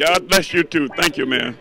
God bless you too. Thank you, man.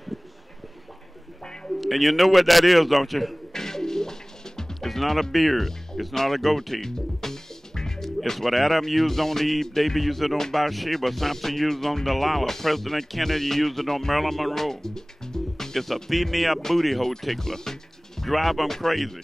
And you know what that is, don't you? It's not a beard. It's not a goatee. It's what Adam used on Eve, David used it on Bathsheba, Samson used it on Delilah, President Kennedy used it on Marilyn Monroe. It's a female booty hole tickler. Drive them crazy.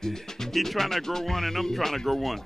He's trying to grow one and I'm trying to grow one.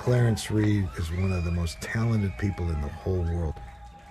Clarence Reid is one of the most talented people in the whole world.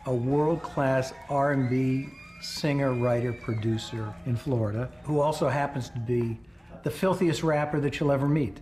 A world-class R&B singer, writer, producer in Florida, who also happens to be the filthiest rapper that you'll ever meet.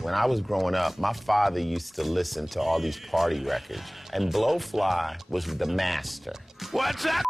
When I was growing up, my father used to listen to all these party records, and Blowfly was the master. What's up?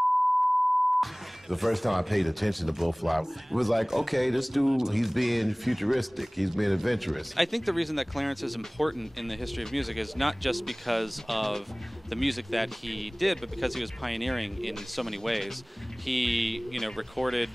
The first time I paid attention to Blowfly, it was like, okay, this dude, he's being futuristic, he's being adventurous. I think the reason that Clarence is important in the history of music is not just because of the music that he did, but because he was pioneering in so many ways. He, you know, recorded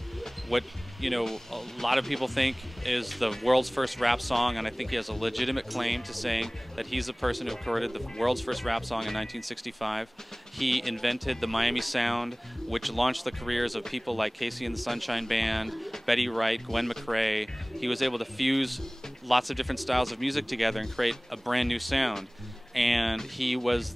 what you know a lot of people think is the world's first rap song, and I think he has a legitimate claim to saying that he's the person who recorded the world's first rap song in 1965. He invented the Miami sound, which launched the careers of people like KC and the Sunshine Band, Betty Wright, Gwen McCrae. He was able to fuse lots of different styles of music together and create a brand new sound. And he was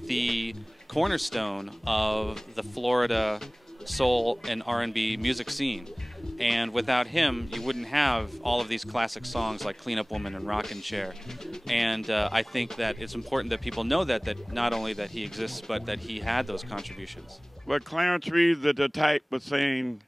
the cornerstone of the Florida soul and R&B music scene. And without him, you wouldn't have all of these classic songs like Clean Up Woman and Rockin' Chair. And uh, I think that it's important that people know that, that not only that he exists, but that he had those contributions. Well, Clarence Reid, the, the type, was saying,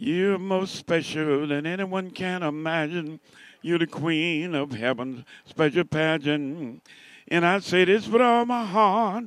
You're most special than anyone can imagine. You're the queen of heaven's special pageant. And I say this with all my heart.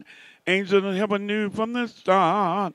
Angels in heaven knew from the start.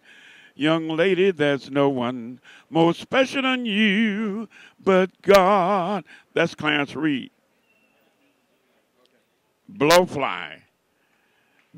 Young lady, there's no one more special than you but God. That's Clarence Reid. Blowfly.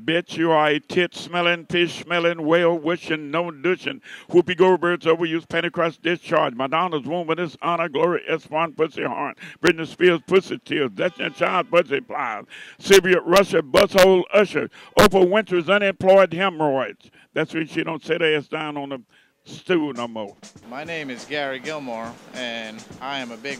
Bitch, you are a tit smelling, fish smelling, whale wishing, no douching. Whoopi Goldberg's overused Pentecost discharge. Madonna's with this honor, glory, S1 pussy horn. Britney Spears pussy tears. Destiny Child pussy plies. Sylvia Russia busthole usher. Oprah Winter's unemployed hemorrhoids. That's when she don't sit ass down on the stool no more. My name is Gary Gilmore, and I am a big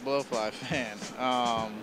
Blowfly fan. Um,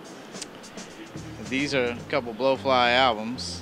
these are a couple Blowfly albums,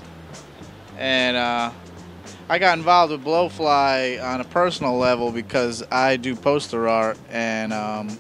and uh, I got involved with Blowfly on a personal level because I do poster art, and um,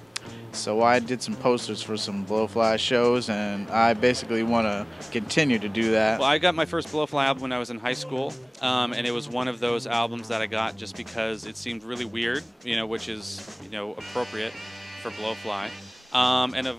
so I did some posters for some Blowfly shows, and I basically want to continue to do that. Well, I got my first Blowfly album when I was in high school, um, and it was one of those albums that I got just because it seemed really weird, you know, which is, you know, appropriate for Blowfly. Um, and of,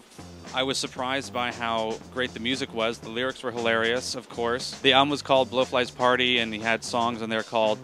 I was surprised by how great the music was. The lyrics were hilarious, of course. The album was called Blowfly's Party, and he had songs on there called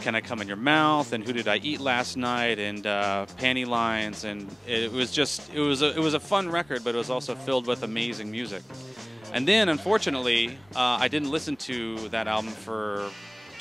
can I come in your mouth? And who did I eat last night? And uh, panty lines. And it was just it was a, it was a fun record but it was also filled with amazing music. And then unfortunately uh, I didn't listen to that album for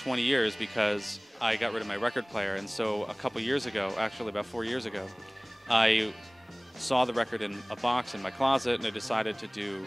20 years because I got rid of my record player. And so a couple years ago actually about four years ago I saw the record in a box in my closet and I decided to do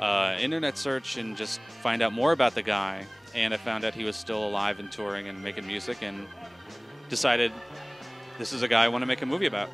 uh, internet search and just find out more about the guy and I found out he was still alive and touring and making music, and decided this is a guy I want to make a movie about.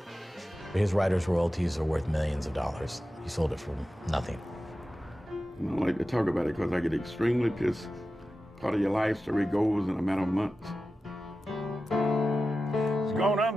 His writer's royalties are worth millions of dollars. He sold it for nothing. I don't like to talk about it because I get extremely pissed. Part of your life story goes in a matter of months.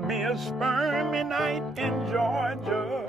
It's gonna be a spermy night in Georgia.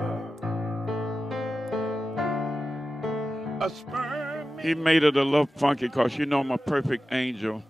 A sperm. He made it a little funky because you know I'm a perfect angel.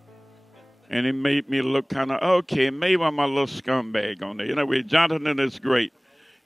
And he made me look kind of, okay, maybe I'm a little scumbag on there. You know, with Jonathan is great.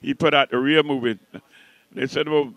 He put out the real movie. They said, well,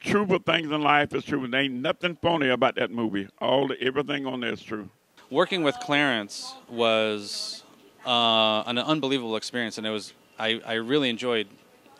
truthful things in life is true. There ain't nothing phony about that movie. All the, everything on there is true. Working with Clarence was uh, an unbelievable experience, and it was I, I really enjoyed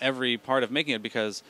every part of making it because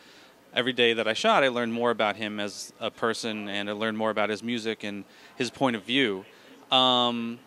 every day that I shot, I learned more about him as a person, and I learned more about his music and his point of view. Um,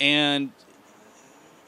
and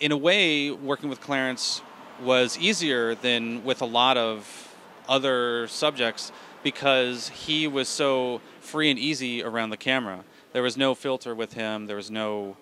in a way, working with Clarence was easier than with a lot of other subjects because he was so free and easy around the camera. There was no filter with him. There was no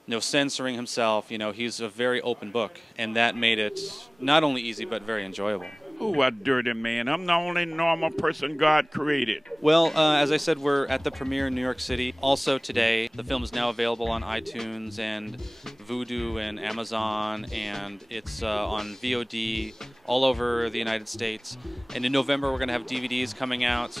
no censoring himself. You know, he's a very open book, and that made it not only easy but very enjoyable. Ooh, a dirty man. I'm the only normal person God created. Well, uh, as I said, we're at the premiere in New York City. Also today, the film is now available on iTunes and Vudu and Amazon, and it's uh, on VOD all over the United States. And in November, we're going to have DVDs coming out, so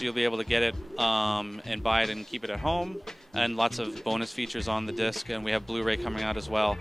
you'll be able to get it um, and buy it and keep it at home. And lots of bonus features on the disc, and we have Blu-ray coming out as well.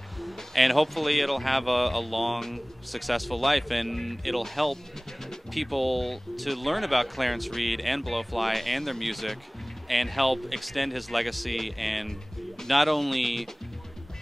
And hopefully, it'll have a, a long, successful life, and it'll help people to learn about Clarence Reid and Blowfly and their music, and help extend his legacy and not only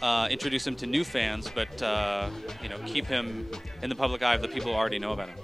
uh, introduce him to new fans, but uh, you know keep him in the public eye of the people who already know about him.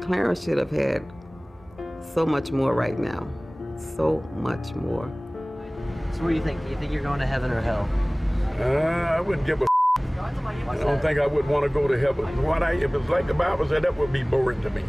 Clarence should have had so much more right now, so much more. So what do you think? Do you think you're going to heaven or hell? Uh, I wouldn't give a. I don't think I would want to go to heaven. What I if it's like the Bible said, that would be boring to me.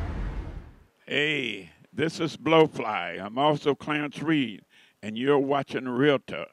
Hey, this is Blowfly. I'm also Clarence Reid, and you're watching Realtor.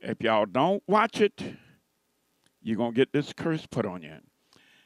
If y'all don't watch it, you're going to get this curse put on you.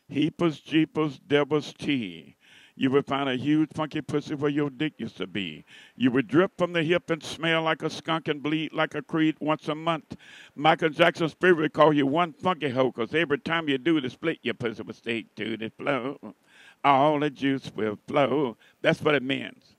Heapers, jeepers, devil's tea. You would find a huge funky pussy where your dick used to be. You would drip from the hip and smell like a skunk and bleed like a creed once a month. Michael Jackson's spirit call you one funky hoe, 'cause every time you do the split, your pussy would stay to the flow. All the juice will flow. That's what it means.